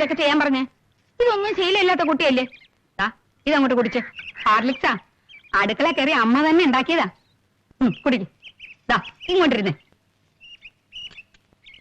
ഇതൊക്കെ ചെയ്യാൻ പറഞ്ഞേ? ഇതൊന്നും ശീലമില്ലാത്ത കുട്ടിയല്ലേ? ദാ, ഇതങ്ങോട്ട് കുടിച്ച്. ഹാർലിക്സാ അടുക്കള കയറി അമ്മ തന്നെ ഉണ്ടാക്കിയതാ. കുടിക്ക്. ദാ ഇങ്ങോട്ടിരുന്നേ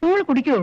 മോൾ കുടിക്കുവോ?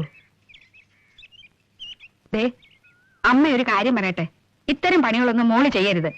അമ്മ ഒരു കാര്യം പറയട്ടെ. ഇത്തരം പണികളൊന്നും മോൾ ചെയ്യരുത്.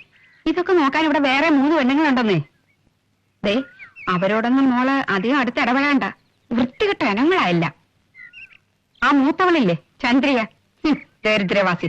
ഇതൊക്കെ നോക്കാൻ ഇവിടെ വേറെ മൂന്ന് പെണ്ണുങ്ങളുണ്ടെന്നേ. ദേ അവരോടൊന്നും മോൾ അധികം അടുത്ത് ഇടപെടാണ്ട വൃത്തികെട്ട ഇനങ്ങളായില്ല ആ മൂത്തവളില്ലേ ചന്ദ്രിക? ദരിദ്രവാസി.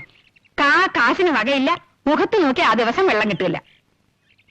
കാ കാശിന് വകയില്ല. മുഖത്ത് നോക്കി ആ ദിവസം വെള്ളം കിട്ടില്ല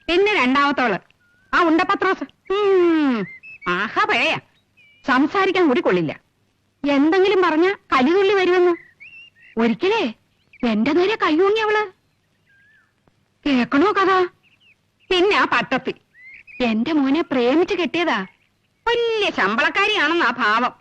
പിന്നെ രണ്ടാമത്തോൾ. ആ ഉണ്ടപത്രോസ് ആഹാ പഴയ. സംസാരിക്കാൻ കൂടി കൊള്ളില്ല. എന്തെങ്കിലും പറഞ്ഞ കലിതുള്ളി വരുമെന്ന്. ഒരിക്കലേ എന്റെ നേരെ കയ്യൂങ്ങി അവൾ. കേക്കണോ കഥ? പിന്നെ ആ പട്ടത്തി. എന്റെ മോനെ പ്രേമിച്ച് കെട്ടിയതാ. വലിയ ശമ്പളക്കാരിയാണെന്നാ ഭാവം.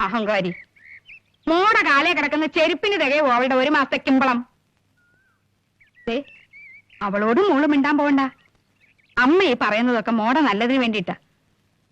അഹങ്കാരി. മോടെ കാലേ കിടക്കുന്ന ചെരുപ്പിന് തികയോ അവളുടെ ഒരു മാസത്തെ കിമ്പളം. അവളോടും മോൾ മിണ്ടാൻ പോകണ്ട അമ്മ ഈ പറയുന്നതൊക്കെ മോടെ നല്ലതിന് വേണ്ടിയിട്ടാ.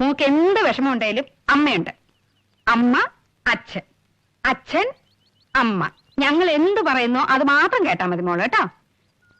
മോക്ക് എന്ത് വിഷമം ഉണ്ടെങ്കിലും അമ്മയുണ്ട്. അമ്മ അച്ഛൻ. അച്ഛൻ അമ്മ. ഞങ്ങൾ എന്ത് പറയുന്നോ അത് മാത്രം കേട്ടാ മതി മോൾ കേട്ടോ.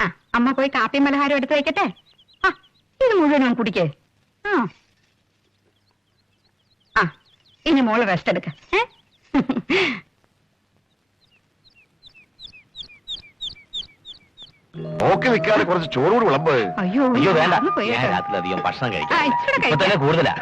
ആ അമ്മ പോയി കാപ്പിയും പലഹാരം എടുത്തു വെക്കട്ടെ? ആ ഇത് മുഴുവനും കുടിക്കേ. ആ. ഇനി മോൾ റെസ്റ്റ് എടുക്ക. ഏ? നോക്കി നിൽക്കാതെ കുറച്ച് ചോറൂട് കൂടി വിളമ്പ്. അയ്യോ അയ്യോ വേണ്ട. ഞാൻ ഭക്ഷണം കഴിക്കാം ഇപ്പൊ തന്നെ കഴിക്കാം. കൂടുതലാ.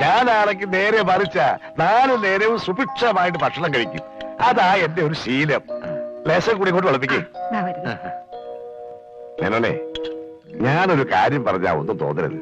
ഞാനാണെങ്കിൽ നേരെ മറിച്ച നാല് നേരവും സുഭിക്ഷമായിട്ട് ഭക്ഷണം കഴിക്കും. അതാ എന്റെ ഒരു ശീലം. ലേശം കൂടി കൊണ്ട് വിളപ്പിക്കേ. മേനോനെ ഞാനൊരു കാര്യം പറഞ്ഞാ ഒന്നും തോന്നരുത്.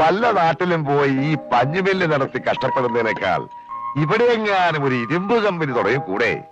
പല നാട്ടിലും പോയി ഈ പഞ്ഞുമില്ല് നടത്തി കഷ്ടപ്പെടുന്നതിനേക്കാൾ ഇവിടെയെങ്ങാനും ഒരു ഇരുമ്പ് കമ്പനി തുടങ്ങി കൂടെ.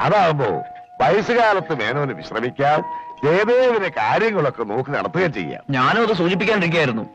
അതാകുമ്പോ വയസ്സുകാലത്ത് മേനോന് വിശ്രമിക്കാം ജയദേവിനെ കാര്യങ്ങളൊക്കെ നോക്കി നടത്തുകയും ചെയ്യാം. ഞാനും അത് സൂചിപ്പിക്കാണ്ടിരിക്കുന്നു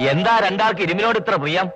എന്താ രണ്ടാൾക്ക് ഇരുമിനോട് ഇത്ര പ്രിയം?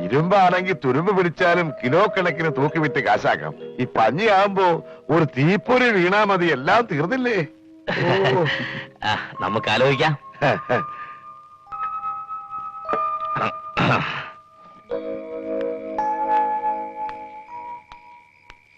ഇരുമ്പാണെങ്കിൽ തുരുമ്പ് പിടിച്ചാലും കിലോ കണക്കിന് തൂക്കി വിറ്റ് കാശാക്കാം. ഈ പഞ്ഞിയാകുമ്പോ ഒരു തീപ്പൊരി വീണാ മതി എല്ലാം തീർന്നില്ലേ? ഓ. ആ, നമുക്ക് ആലോചിക്കാം.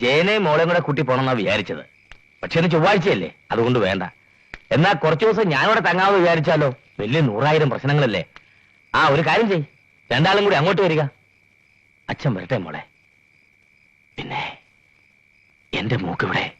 ജയനെയും മോളെയും കൂടെ കൂട്ടി പോണെന്നാ വിചാരിച്ചത്. പക്ഷെ ഇന്ന് ചൊവ്വാഴ്ചയല്ലേ അതുകൊണ്ട് വേണ്ട. എന്നാ കുറച്ചു ദിവസം ഞാനിവിടെ തങ്ങാമെന്ന് വിചാരിച്ചാലോ? വലിയ നൂറായിരം പ്രശ്നങ്ങളല്ലേ. ആ ഒരു കാര്യം ചെയ് രണ്ടാളും കൂടി അങ്ങോട്ട് വരിക. അച്ഛൻ വരട്ടെ മോളെ. പിന്നെ എന്റെ മൂക്കിവിടെ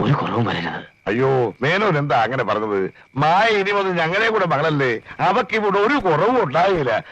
ഒരു കുറവും വരരുത്. അയ്യോ മേനോൻ എന്താ അങ്ങനെ പറഞ്ഞത്? മായ ഇനി വന്ന് ഞങ്ങളെ കൂടെ മകളല്ലേ? അവക്കിവിടെ ഒരു കുറവും ഉണ്ടായില്ല.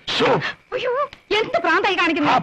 എന്ത് പ്രാന്തായി കാണിക്കുന്നത്?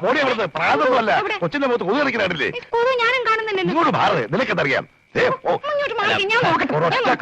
കൊച്ചിന്റെ മുഖത്ത് കൊതു കളിക്കുന്നില്ലേ ഈ കൊതു ഞാനും മാറ്. നിനക്കെന്തറിയാം.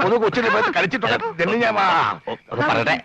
കൊതു കൊച്ചിന്റെ മുഖത്ത് കളിച്ചിട്ടുണ്ട്. ഞാൻ പറയട്ടെ.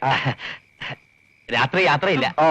രാത്രി യാത്രയില്ല. ഓ.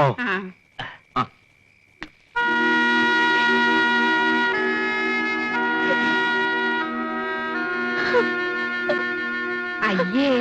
അയ്യേ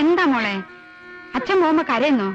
എന്താ മോളെ? അച്ഛൻ പോകുമ്പോ കരയുന്നോ?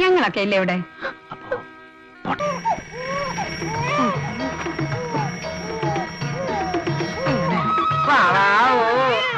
ഞങ്ങളൊക്കെ ഇല്ലേ ഇവിടെ?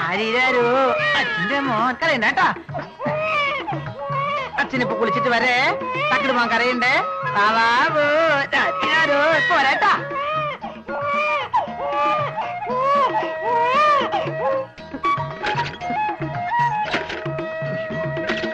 ആരീരാരോ. അച്ഛന്റെ മോൻ കരയണ്ടാ അച്ഛനിപ്പൊ കുളിച്ചിട്ട് വരേ. തക്കട് മോൻ കറിയണ്ടേ വാവാവോ ആരീരാരോ പോരാട്ടാ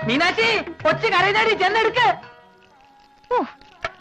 മീനാക്ഷി കൊച്ചു കരയുന്നാടി ചെന്നെടുക്ക്.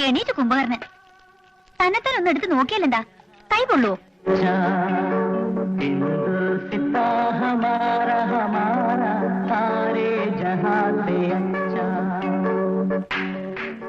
എണീറ്റ് കുംഭകർണൻ തന്നെത്താൻ ഒന്ന് എടുത്ത് നോക്കിയാലെന്താ? കൈ കൊള്ളുവോ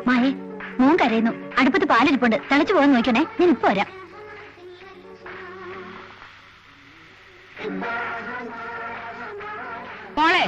മായെ മോൻ കരയുന്നു. അടുപ്പത്ത് പാലിരിപ്പുണ്ട്. തിളച്ചു പോകാൻ നോക്കണേ ഞാൻ ഇപ്പൊ വരാം. മോളെ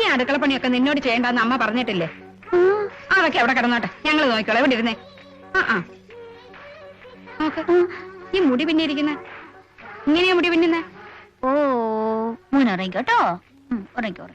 ഈ അടുക്കള പണിയൊക്കെ നിന്നോട് ചെയ്യണ്ടെന്ന് അമ്മ പറഞ്ഞിട്ടില്ലേ? അതൊക്കെ അവിടെ കിടന്നോട്ടെ? ഞങ്ങൾ നോക്കിക്കോളാം. ഇവിടെ ഇരുന്നേ ആ ആ. നോക്ക്. ഈ മുടി പിന്നെ ഇരിക്കുന്ന? ഇങ്ങനെയാ മുടി പിന്നെ ഓ ഉം, ഉറങ്ങിക്കോ ഉറങ്ങിക്കോ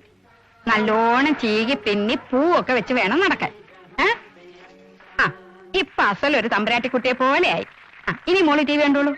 നല്ലോണം ചീകി പിന്നി പൂവൊക്കെ വെച്ച് വേണം നടക്കാൻ. ഏ? ആ ഇപ്പൊ അസലൊരു തമ്പരാട്ടിക്കുട്ടിയെ പോലെ ആയി ഇനി മോളി ടി വി കണ്ടോളൂ.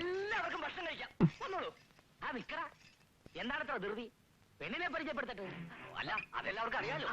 എന്താണത്ര ധൃതി? പെണ്ണിനെ പരിചയപ്പെടുത്തട്ടെ? അല്ല അതെല്ലാവർക്കും അറിയാലോ.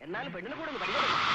എന്നാലും പെണ്ണിനെ കൂടെ ഒന്ന് പരിചയപ്പെടുത്താം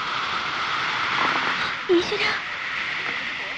ഈശ്വര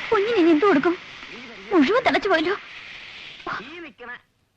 കുഞ്ഞിന് ഇനി എന്ത് കൊടുക്കും? മുഴുവൻ തിളച്ചു പോയല്ലോ.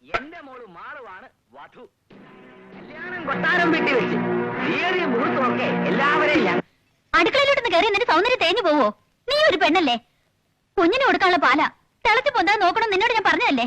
ഈ എന്റെ മോൾ മാളുവാണ് വധു. കല്യാണം കൊട്ടാരം വീട്ടിൽ വെച്ച് തീയതി മുഹൂർത്തമൊക്കെ എല്ലാവരെയും അടുക്കളയിലോട്ടൊന്ന് കയറി എന്നിട്ട് സൗന്ദര്യം തേഞ്ഞു പോവോ? നീ ഒരു പെണ്ണല്ലേ? കുഞ്ഞിനെ കൊടുക്കാനുള്ള പാല. തിളച്ചു പൊന്താൻ നോക്കണം നിന്നോട് ഞാൻ പറഞ്ഞതല്ലേ?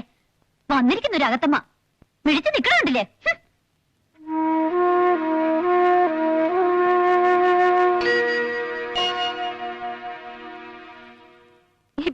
വന്നിരിക്കുന്ന ഒരു അകത്തമ്മ. വിളിച്ചു നിക്കണുണ്ടല്ലേ?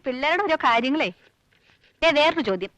പിള്ളേരുടെ ഓരോ കാര്യങ്ങളെ. ഏ വേറൊരു ചോദ്യം.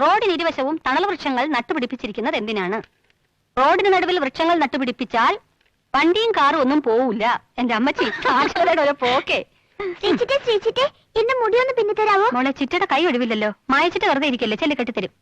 റോഡിന് ഇരുവശവും തണൽ വൃക്ഷങ്ങൾ നട്ടുപിടിപ്പിച്ചിരിക്കുന്നത് എന്തിനാണ്? റോഡിന് നടുവിൽ വൃക്ഷങ്ങൾ നട്ടുപിടിപ്പിച്ചാൽ വണ്ടിയും കാറും ഒന്നും പോവില്ല എന്റെ അമ്മച്ചി സാക്ഷരയുടെ ഓരോ പോക്കേ. ചേച്ചിട്ടെ ചേച്ചിട്ടെ എന്റെ മുടിയൊന്ന് പിന്നെ തരാവോ? മോളെ ചിറ്റയുടെ കൈ ഒഴിവില്ലല്ലോ. മായച്ചിട്ട് വെറുതെ ഇരിക്കല്ലേ ചെല്ലി കെട്ടിത്തരും.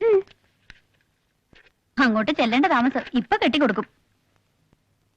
അങ്ങോട്ട് ചെല്ലേണ്ട താമസം ഇപ്പൊ കെട്ടിക്കൊടുക്കും.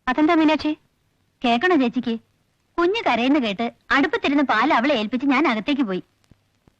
അതെന്താ മീനാക്ഷി? കേക്കണോ ചേച്ചിക്ക്? കുഞ്ഞ് കരയെന്ന് കേട്ട് അടുപ്പത്തിരുന്ന് പാൽ അവളെ ഏൽപ്പിച്ച് ഞാൻ അകത്തേക്ക് പോയി.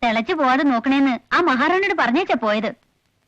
തിളച്ചു പോവാതെ നോക്കണേന്ന് ആ മഹാറാണിയോട് പറഞ്ഞേച്ചാ പോയത്.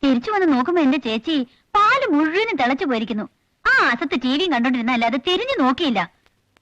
തിരിച്ചു വന്ന് നോക്കുമ്പോ എന്റെ ചേച്ചി പാൽ മുഴുവനും തിളച്ചു പോയിരിക്കുന്നു. ആ അസത്ത് ടിവിയും കണ്ടോണ്ടിരുന്ന അല്ലാതെ തിരിഞ്ഞു നോക്കിയില്ല.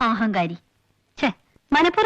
അഹങ്കാരി. ഛേ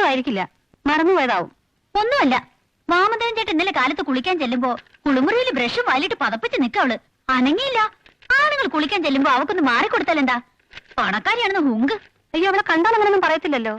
ആയിരിക്കില്ല. മറന്നുപോയതാവും ഒന്നുമല്ല വാമദേവൻ ചേട്ടൻ ഇന്നലെ കാലത്ത് കുളിക്കാൻ ചെല്ലുമ്പോ കുളിമുറിയിൽ ബ്രഷ് വാലിട്ട് പതപ്പിച്ച് നിക്കവൾ അനങ്ങിയില്ല. ആണുങ്ങൾ കുളിക്കാൻ ചെല്ലുമ്പോ അവക്കൊന്ന് മാറിക്കൊടുത്താലെന്താ? പണക്കാരിയാണെന്ന് ഹുങ്ക്. അയ്യോ അവളെ കണ്ടാൽ അങ്ങനൊന്നും പറയത്തില്ലല്ലോ.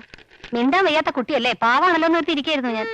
മിണ്ടാൻ വയ്യാത്ത കുട്ടിയല്ലേ? പാവാണല്ലോ എന്ന് ഓർത്തിരിക്കായിരുന്നു ഞാൻ.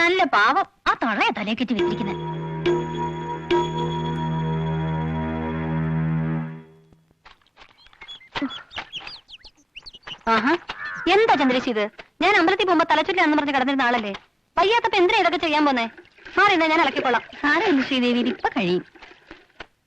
നല്ല പാവം. ആ തള്ളയ തലയെ കെട്ടി വെച്ചിരിക്കുന്നത് ആഹാ എന്താ ചന്ദ്രശി ഇത്? ഞാൻ അമ്പലത്തിൽ പോകുമ്പോ തലച്ചുറ്റാണെന്ന് പറഞ്ഞ് കിടന്നിരുന്ന ആളല്ലേ? വയ്യാത്തപ്പോ എന്തിനാ ഇതൊക്കെ ചെയ്യാൻ പോന്നെ? മാറി എന്നാ ഞാൻ ഇളക്കിക്കൊള്ളാം സാരമില്ല ശ്രീദേവി ഇപ്പൊ കഴിയും.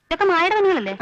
ഇതൊക്കെ മായുടെ പണികളല്ലേ?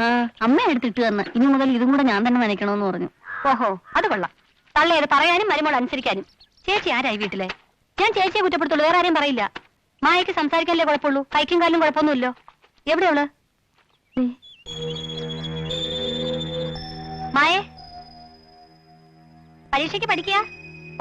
അമ്മ എടുത്തിട്ട് തന്നെ. ഇനി മുതൽ ഇതും കൂടെ ഞാൻ തന്നെ നനയ്ക്കണമെന്ന് പറഞ്ഞു. ഓഹോ അത് കൊള്ളാം. തള്ളയത് പറയാനും മരുമോൾ അനുസരിക്കാനും. ചേച്ചി ആരായി വീട്ടിലെ? ഞാൻ ചേച്ചിയെ കുറ്റപ്പെടുത്തുള്ളൂ വേറെ ആരെയും പറയില്ല. മായയ്ക്ക് സംസാരിക്കാനല്ലേ കുഴപ്പമുള്ളൂ? കൈക്കും കാലും കുഴപ്പമൊന്നുമില്ലോ? എവിടെ അവൾ? മായേ പരീക്ഷയ്ക്ക് പഠിക്കുക?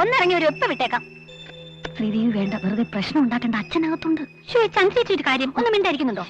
ഒന്നിറങ്ങി ഒരു ഒപ്പ് വിട്ടേക്കാം. ശ്രീദേവി വേണ്ട വെറുതെ പ്രശ്നം ഉണ്ടാക്കേണ്ട. അച്ഛനകത്തുണ്ട്. ഒരു കാര്യം ഒന്ന് മിണ്ടായിരിക്കുന്നുണ്ടോ?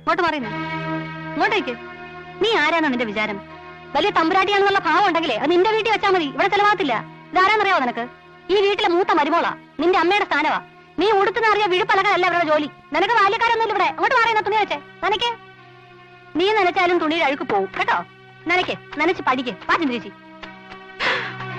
ഇങ്ങോട്ട് പറയുന്നു ഇങ്ങോട്ടേക്ക്. നീ ആരാന്നാ നിന്റെ വിചാരം? വലിയ തമ്പുരാട്ടിയാണെന്നുള്ള ഭാവം ഉണ്ടെങ്കിലേ അത് നിന്റെ വീട്ടിൽ വെച്ചാൽ മതി. ഇവിടെ ചെലവാകത്തില്ല. ഇതാരാന്നറിയാവോ നിനക്ക്? ഈ വീട്ടിലെ മൂത്ത മരുമോളാ. നിന്റെ അമ്മയുടെ സ്ഥാനവാ. നീ ഉടുത്തുന്ന അറിയാ വിഴുപ്പലകല്ല അവരുടെ ജോലി. നിനക്ക് ബാല്യക്കാരൊന്നുമില്ല ഇവിടെ. അങ്ങോട്ട് പറയുന്ന തുണി വെച്ചേ. നനയ്ക്ക്. നീ നനച്ചാലും തുണിയുടെ അഴുക്ക് പോവും. കേട്ടോ? നനയ്ക്ക്. നനച്ച് പഠിക്ക് വാ ചിന്തിച്ചി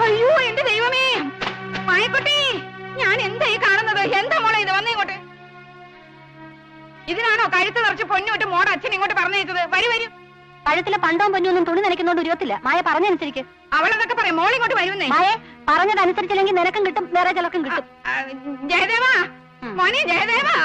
അയ്യോ എന്റെ ദൈവമേ. മായക്കുട്ടി ഞാൻ എന്താ ഈ കാണുന്നത്? എന്താ മോളെ ഇത്? വന്നേ ഇങ്ങോട്ട്. ഇതിനാണോ കഴുത്ത് നിറച്ച് പൊന്നുവിട്ട് മോടെ അച്ഛൻ ഇങ്ങോട്ട് പറഞ്ഞേക്കുന്നത് വരൂ വരൂ. കഴുത്തിലെ പണ്ടവും പൊന്നൊന്നും തുണി നനയ്ക്കുന്നോണ്ട് ഉരുവത്തില്ല. മായ പറഞ്ഞനുസരിക്ക്. അവളെന്നൊക്കെ പറയും. മോൾ ഇങ്ങോട്ട് വരുന്നേ മായെ പറഞ്ഞതനുസരിച്ചില്ലെങ്കിൽ നിനക്കും കിട്ടും വേറെ ചിലർക്കും കിട്ടും. ജയദേവാ. മോനെ ജയദേവാ.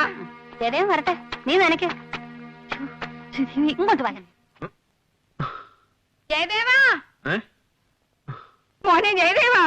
ജയദേവൻ വരട്ടെ. നീ നനയ്ക്ക്. ഇങ്ങോട്ട് വരണം ജയദേവാ. മോനെ ജയദേവാ.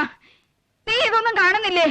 നീ ഇതൊന്നും കാണുന്നില്ലേ?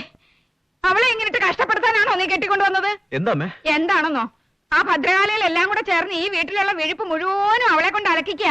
അവളെ ഇങ്ങനിട്ട് കഷ്ടപ്പെടുത്താനാണോ നീ കെട്ടിക്കൊണ്ടുവന്നത്? എന്താ അമ്മേ? എന്താണെന്നോ? ആ ഭദ്രകാലയിൽ എല്ലാം കൂടെ ചേർന്ന് ഈ വീട്ടിലുള്ള വിഴുപ്പ് മുഴുവനും അവളെ കൊണ്ട് അലക്കിക്ക.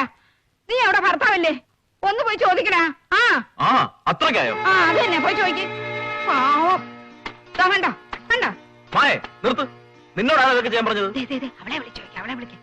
നീ അവിടെ ഭർത്താവല്ലേ? ഒന്ന് പോയി ചോദിക്കടാ. ആ. ആ അത്രക്കായോ ആ അത് തന്നെ. പോയി ചോദിക്ക്. പാവം. ദാ കണ്ടോ? കണ്ടോ? മായേ നിർത്ത്. നിന്നോടാണ് ഇതൊക്കെ ചെയ്യാൻ പറഞ്ഞത്? ദേ, ദേ, ദേ, അവളെ വിളിച്ചു അവളെ വിളിക്ക.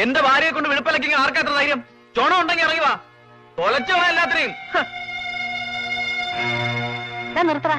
എന്റെ ഭാര്യയെ കൊണ്ട് വിളിപ്പലക്കി ആർക്കത്ര ധൈര്യം? ചോണം ഉണ്ടെങ്കിൽ ഇറങ്ങി വാ. തൊലച്ചോ എല്ലാത്തിനെയും. ഹ. നിർത്തറ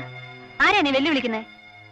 ആരാ നീ വെല്ലുവിളിക്കുന്നേ?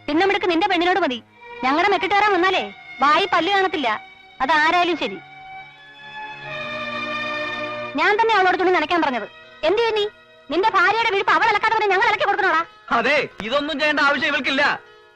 പിന്നെ മിടുക്ക് നിന്റെ പെണ്ണിനോട് മതി. ഞങ്ങളുടെ മെക്കിട്ടേറാൻ വന്നാലേ. വായി പല്ല് കാണത്തില്ല. അത് ആരായാലും ശരി. ഞാൻ തന്നെ അവളോട് തുണി നനയ്ക്കാൻ പറഞ്ഞത്. എന്ത് നീ? നിന്റെ ഭാര്യയുടെ വിഴുപ്പ് അവൾ അലക്കാതെ പറഞ്ഞ് ഞങ്ങൾ ഇളക്കി കൊടുക്കണോടാ അതെ ഇതൊന്നും ചെയ്യേണ്ട ആവശ്യം ഇവൾക്കില്ല.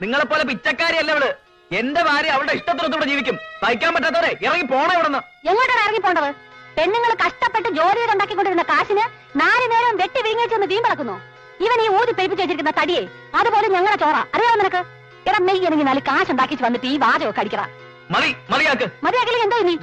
നിങ്ങളെ പോലെ പിച്ചക്കാരിയല്ല അവൾ എന്റെ ഭാര്യ അവളുടെ ഇഷ്ടത്തിനൊത്തുകൂടെ ജീവിക്കും. സഹിക്കാൻ പറ്റാത്തവരെ ഇറങ്ങി പോണേ ഇവിടെ എങ്ങോട്ടാണ് ഇറങ്ങി പോണ്ടത്? പെണ്ണുങ്ങൾ കഷ്ടപ്പെട്ട് ജോലി ചെയ്ത് ഉണ്ടാക്കിക്കൊണ്ടിരുന്ന കാശിന് നാല് നേരം വെട്ടി വിഴുങ്ങിച്ചെന്ന് വീമ്പളക്കുന്നു. ഇവൻ ഈ ഊതി പെരുപ്പിച്ച് വെച്ചിരിക്കുന്ന തടിയെ അതുപോലെ ഞങ്ങളുടെ ചോറ. അറിയാമോ നിനക്ക്? ഇടം എനിക്ക് നാല് കാശ് ഉണ്ടാക്കിച്ച് വന്നിട്ട് ഈ വാചകമൊക്കെ അടിക്കറ മതി മതിയാക്ക്. മതിയാക്കലി എന്തോ നീ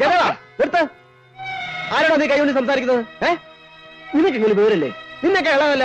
നിർത്ത്. ആരോടാ നീ കൈകൊണ്ട് സംസാരിക്കുന്നത്? ഏ? നിനക്ക് ഇങ്ങനെ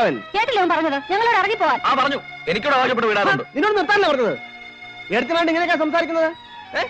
അവൻ? കേട്ടില്ലേ അവൻ പറഞ്ഞത്? ഞങ്ങളോട് ഇറങ്ങി പോവാൻ ആ പറഞ്ഞു. എനിക്കൂടെ ആവശ്യപ്പെട്ട് വിടാറുണ്ട് നിന്നോട് നിർത്താനല്ലേ പറഞ്ഞത്? എടുത്തിനാണ്ട് ഇങ്ങനെയൊക്കെ സംസാരിക്കുന്നത്?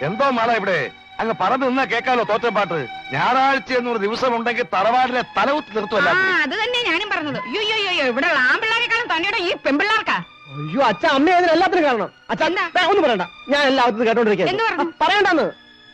എന്തോ മാള ഇവിടെ? അങ്ങ് പറഞ്ഞു നിന്നാ കേക്കാലോ തോറ്റപ്പാട്ട് ഞായറാഴ്ച എന്നൊരു ദിവസം ഉണ്ടെങ്കിൽ തറവാടിലെ തലവുത്ത് നിർത്തുമല്ല അത് തന്നെ ഞാനും പറഞ്ഞത്. അയ്യോ അയ്യോ അയ്യോ ഇവിടെ ആമ്പിള്ളാരെക്കാളും തന്നെയുടെ ഈ പെമ്പിള്ളാർക്കാ അയ്യോ അച്ഛ അമ്മ അതിന് എല്ലാത്തിനും കാരണം. അച്ഛൻ ഒന്നും പറയണ്ട. ഞാൻ എല്ലാത്തിനും എന്ത് കേട്ടോണ്ടിരിക്കുന്നു പറഞ്ഞു? പറയണ്ടെന്ന്.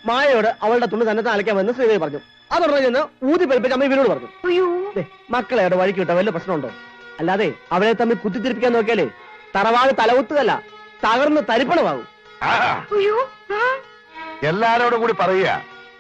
മായയോട് അവളുടെ തുണി തന്നെ അലക്കാമെന്ന് ശ്രീദേവി പറഞ്ഞു. അതുടനെ ചെന്ന് ഊതി പെരുപ്പിച്ച് അമ്മ ഇവരോട് പറഞ്ഞു. അയ്യോ. മക്കളെ അവിടെ വഴിക്ക് വിട്ട വല്ല പ്രശ്നമുണ്ടോ? അല്ലാതെ അവരെ തമ്മിൽ കുത്തിത്തിരിപ്പിക്കാൻ നോക്കിയാലേ തറവാട് തലകുത്തുകല്ല തകർന്ന് തരിപ്പണമാകും. എല്ലാരോടും കൂടി പറയുക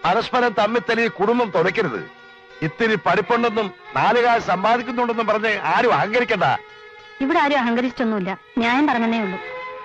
പരസ്പരം തമ്മിൽ തന്നെ കുടുംബം തുറയ്ക്കരുത് ഇത്തിരി പഠിപ്പുണ്ടെന്നും നാലുകാൽ സമ്പാദിക്കുന്നുണ്ടെന്നും പറഞ്ഞ് ആരും അഹങ്കരിക്കണ്ട. ഇവിടെ ആരും അഹങ്കരിച്ചിട്ടൊന്നുമില്ല ന്യായം പറഞ്ഞേ ഉള്ളൂ.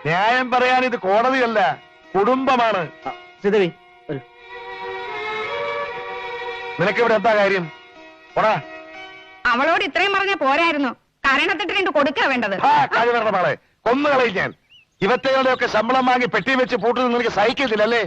ന്യായം പറയാൻ ഇത് കോടതിയല്ല കുടുംബമാണ്. നിനക്ക് ഇവിടെ എന്താ കാര്യം? പോടാ. അവളോട് ഇത്രയും പറഞ്ഞ പോരായിരുന്നു. കരണത്തിട്ട് രണ്ട് കൊടുക്കാ വേണ്ടത്. ആ കാര്യം വരണ മോളെ. കൊന്നുകളയും ഞാൻ. ശമ്പളം വാങ്ങി പെട്ടി വെച്ച് പൂട്ടുന്നത് നിനക്ക് സഹിക്കത്തില്ലല്ലേ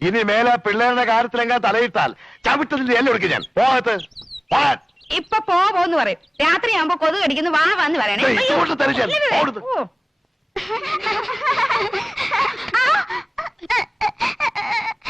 ഇനി മേലെ പിള്ളേരുടെ കാര്യത്തിലെങ്ങാൻ തലയിട്ടാൽ ചവിട്ടത്തിന്റെ എല്ലാം എടുക്കും ഞാൻ. പോകത്ത് പോകാൻ ഇപ്പൊ പോവോന്ന് പറയും. രാത്രിയാകുമ്പോ കൊതു കടിക്കുന്നു വാ വന്ന് പറയണേ. ദേ, അയ്യോ? ഓ.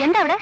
എന്താ അവിടെ?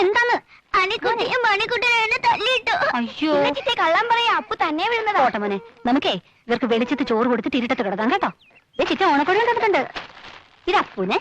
എന്താന്ന്? അണിക്കുട്ടിയെ മണിക്കുട്ടിനെ തല്ലിട്ടു അയ്യോ. ഉമ്മച്ചിത്തെ കള്ളം പറയാ. അപ്പു തന്നെ വീഴുന്നതാ. മോനെ നമുക്കേ ഇവർക്ക് വെളിച്ചത്ത് ചോറ് കൊടുത്തിട്ട് ഇരുട്ടത്ത് കിടക്കാം കേട്ടോ? ഏ ചിറ്റ ഓണക്കൊടി കൊണ്ടിട്ടുണ്ട്. ഇത് അപ്പൂന്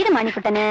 ഇത് മണിക്കുട്ടന്?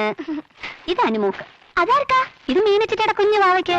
ഇത് അനുമൂക്ക്. അതാർക്കാ? ഇത് മീനച്ചിട്ടയുടെ കുഞ്ഞു വാവയ്ക്ക്.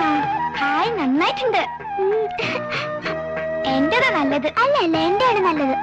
ഹായ് നന്നായിട്ടുണ്ട്. എന്റേതാ നല്ലത്. അല്ല അല്ല എന്റെയാണ് നല്ലത്.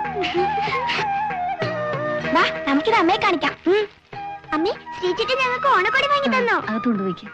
വാ നമുക്കിത് അമ്മയെ കാണിക്കാം. അമ്മേ ശ്രീജിട്ട് ഞങ്ങൾക്ക് ഓണക്കോടി വാങ്ങി തന്നോ. അകത്തുകൊണ്ട് പോയിക്ക്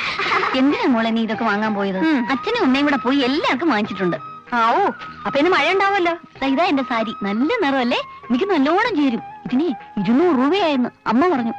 എന്തിനാ മോളെ നീ ഇതൊക്കെ വാങ്ങാൻ പോയത്? അച്ഛനും അമ്മയും കൂടെ പോയി എല്ലാവർക്കും വാങ്ങിച്ചിട്ടുണ്ട്. ആവോ അപ്പൊ ഇന്ന് മഴ ഉണ്ടാവുമല്ലോ. ഇതാ എന്റെ സാരി. നല്ല നിറമല്ലേ? എനിക്ക് നല്ലോണം ചേരും. ഇതിന് ഇരുന്നൂറ് രൂപയായിരുന്നു. അമ്മ പറഞ്ഞു.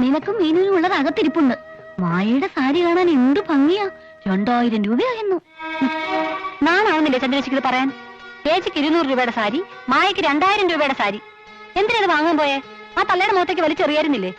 നിനക്കും മീനിനും ഉള്ളത് അകത്തിരിപ്പുണ്ട് മായയുടെ സാരി കാണാൻ എന്ത് ഭംഗിയാ. രണ്ടായിരം രൂപയായിരുന്നു. നാണാവുന്നില്ലേ ചന്ദ്രശേഖർ പറയാൻ? ചേച്ചിക്ക് ഇരുന്നൂറ് രൂപയുടെ സാരി മായക്ക് രണ്ടായിരം രൂപയുടെ സാരി. എന്തിനത് വാങ്ങാൻ പോയേ? ആ തള്ളയുടെ മുഖത്തേക്ക് വലിച്ചെറിയായിരുന്നില്ലേ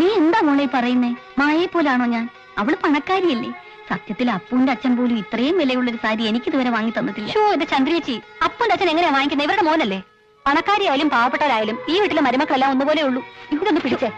നീ എന്താ മോളെ പറയുന്നേ? മായയെ പോലാണോ ഞാൻ? അവൾ പണക്കാരിയല്ലേ. സത്യത്തിൽ അപ്പൂന്റെ അച്ഛൻ പോലും ഇത്രയും വിലയുള്ള ഒരു സാരി എനിക്ക് ഇതുവരെ വാങ്ങി തന്നിട്ടില്ല. ഷോ ഇത് ചന്ദ്രേച്ചി അപ്പൂന്റെ അച്ഛൻ എങ്ങനെയാ വാങ്ങിക്കുന്നത് ഇവരുടെ മോനല്ലേ? പണക്കാരിയായാലും പാവപ്പെട്ടവരായാലും ഈ വീട്ടിലെ മരുമക്കളെല്ലാം ഒന്നുപോലെ ഉള്ളൂ. ഇതൊന്ന് പിടിച്ചേ.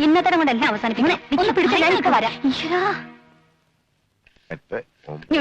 ഇന്നത്തെ കൊണ്ട് എല്ലാം അവസാനിപ്പിക്കണേ ഒന്ന് പിടിച്ചാൽ ഞാൻ ഇപ്പൊ വരാം.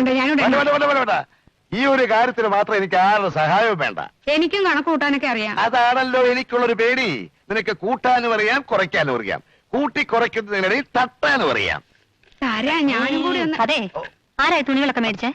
ഞാനുണ്ട്. ഈ ഒരു കാര്യത്തിന് മാത്രം എനിക്ക് ആരുടെ സഹായവും വേണ്ട. എനിക്കും കണക്ക് കൂട്ടാനൊക്കെ അറിയാം. അതാണല്ലോ എനിക്കുള്ളൊരു പേടി. നിനക്ക് കൂട്ടാനും അറിയാം കുറയ്ക്കാനും അറിയാം. കൂട്ടി കുറയ്ക്കുന്നതിനിടയിൽ തട്ടാനും അറിയാം. തരാ ഞാനും കൂടി ഒന്ന് അതെ. ആരായി തുണികളൊക്കെ മേടിച്ചേ?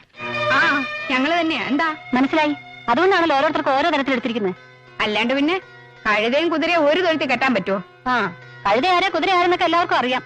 ആ ഞങ്ങൾ തന്നെയാ. എന്താ? മനസ്സിലായി? അതുകൊണ്ടാണല്ലോ ഓരോരുത്തർക്കും ഓരോ തരത്തിൽ എടുത്തിരിക്കുന്നത്. അല്ലാണ്ട് പിന്നെ കഴുതയും കുതിരയും ഒരു തൊഴുത്തി കെട്ടാൻ പറ്റുമോ ആ കഴുത ആരാ കുതിര ആരെന്നൊക്കെ എല്ലാവർക്കും അറിയാം.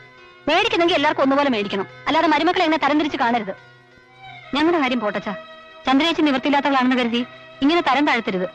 മേടിക്കുന്നെങ്കിൽ എല്ലാവർക്കും ഒന്നുപോലെ മേടിക്കണം. അല്ലാതെ മരുമക്കളെ എങ്ങനെ തരംതിരിച്ച് കാണരുത്. ഞങ്ങളുടെ കാര്യം പോട്ടച്ച. ചന്ദ്രേച്ചി നിവൃത്തിയില്ലാത്തവളാണെന്ന് കരുതി ഇങ്ങനെ തരം താഴ്ത്തരുത്.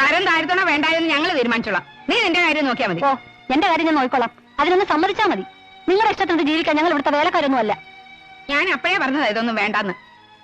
തരം താഴ്ത്തണോ വേണ്ടായെന്ന് ഞങ്ങൾ തീരുമാനിച്ചോളാം. നീ നിന്റെ കാര്യം നോക്കിയാൽ മതി. ഓ എന്റെ കാര്യം ഞാൻ നോക്കിക്കോളാം. അതിനൊന്ന് സമ്മതിച്ചാൽ മതി. നിങ്ങളുടെ ഇഷ്ടത്തിന് ജീവിക്കാൻ ഞങ്ങൾ ഇവിടുത്തെ വേലക്കാരൊന്നും അല്ല. ഞാൻ അപ്പഴേ പറഞ്ഞതാ ഇതൊന്നും വേണ്ടാന്ന്.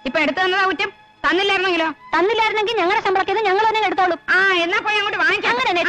ഇപ്പൊ എടുത്തു തന്നതാ കുറ്റം? തന്നില്ലായിരുന്നെങ്കിലോ? തന്നില്ലായിരുന്നെങ്കിൽ ഞങ്ങളുടെ ശമ്പളത്തിൽ ഞങ്ങൾ തന്നെ എടുത്തോളൂ. ആ എന്നാ പോയി അങ്ങോട്ട് വാങ്ങിച്ചു. അങ്ങനെ തന്നെ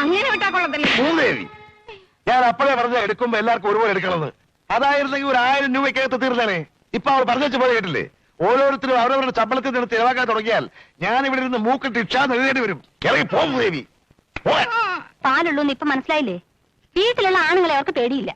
അങ്ങനെ വിട്ടാ കൊള്ളത്തില്ല. ഭൂദേവി ഞാൻ അപ്പോഴേ പറഞ്ഞ എടുക്കുമ്പോ എല്ലാവർക്കും ഒരുപോലെ എടുക്കണമെന്ന്. അതായിരുന്നെങ്കിൽ ഒരു ആയിരം രൂപയ്ക്കകത്ത് തീർന്നേനെ. ഇപ്പൊ അവൾ പറഞ്ഞു പോലെ കേട്ടില്ലേ? ഓരോരുത്തരും അവരവരുടെ ശമ്പളത്തിൽ നിന്ന് ചെലവാക്കാൻ തുടങ്ങിയാൽ ഞാൻ ഇവിടെ ഇരുന്ന് മൂക്കിട്ട് ഇക്ഷാന്ന് എഴുതേണ്ടി വരും. ഇറങ്ങി പോകും ഭൂദേവി പാലുള്ളൂ പാലുള്ളൂന്ന് ഇപ്പൊ മനസ്സിലായില്ലേ? വീട്ടിലുള്ള ആണുങ്ങളെ അവർക്ക് പേടിയില്ല.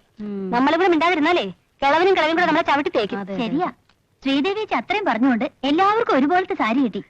നമ്മളിവിടെ മിണ്ടാതിരുന്നാലേ കിളവനും കിളവനും കൂടെ നമ്മളെ ചവിട്ടി തേക്കും. ശരിയാ. ശ്രീദേവി അത്രയും പറഞ്ഞുകൊണ്ട് എല്ലാവർക്കും ഒരുപോലത്തെ സാരി കിട്ടി.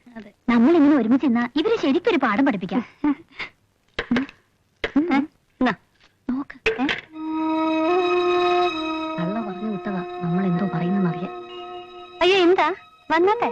നമ്മൾ ഇങ്ങനെ ഒരുമിച്ച് നിന്നാ ഇവർ ശരിക്കൊരു പാഠം പഠിപ്പിക്കാം. ഏ? എന്നാ, നോക്ക്. കള്ള പറഞ്ഞു വിട്ടതാ. നമ്മൾ എന്തോ അയ്യോ എന്താ? വന്നാട്ടെ.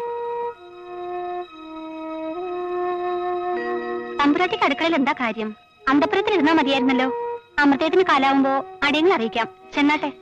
തമ്പുരാട്ടിക്ക് അടുക്കളയിൽ എന്താ കാര്യം? അന്തപുരത്തിൽ ഇരുന്നാ മതിയായിരുന്നല്ലോ. അമൃതത്തിന് കാലാവുമ്പോ അടിയങ്ങൾ അറിയിക്കാം. ചെന്നാട്ടെ.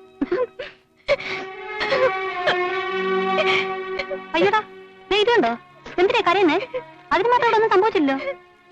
അയ്യോടാ ഇതുണ്ടോ? എന്തിനാ കരയുന്നേ? അതിന് മാത്രം ഇവിടെ ഒന്നും സംഭവിച്ചില്ലോ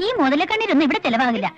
ഈ മുതലക്കണ്ണീരൊന്നും ഇവിടെ ചെലവാകില്ല.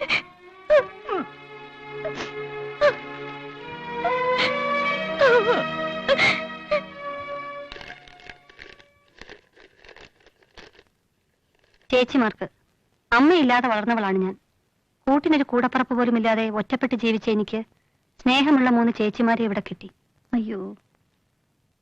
ചേച്ചിമാർക്ക് അമ്മയില്ലാതെ വളർന്നവളാണ് ഞാൻ. കൂട്ടിനൊരു കൂടപ്പറപ്പ് പോലും ഇല്ലാതെ ഒറ്റപ്പെട്ട് ജീവിച്ച എനിക്ക് സ്നേഹമുള്ള മൂന്ന് ചേച്ചിമാരെ ഇവിടെ കിട്ടി. അയ്യോ.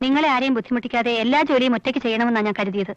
നിങ്ങളെ ആരെയും ബുദ്ധിമുട്ടിക്കാതെ എല്ലാ ജോലിയും ഒറ്റയ്ക്ക് ചെയ്യണമെന്നാണ് ഞാൻ കരുതിയത്.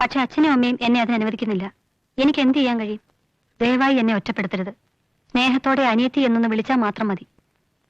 പക്ഷെ അച്ഛനും അമ്മയും എന്നെ അതിന് അനുവദിക്കുന്നില്ല. എനിക്ക് എന്ത് ചെയ്യാൻ കഴിയും? ദയവായി എന്നെ ഒറ്റപ്പെടുത്തരുത്. സ്നേഹത്തോടെ അനിയത്തി എന്നൊന്ന് വിളിച്ചാൽ മാത്രം മതി.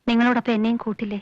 നിങ്ങളോടൊപ്പം എന്നെയും കൂട്ടില്ലേ?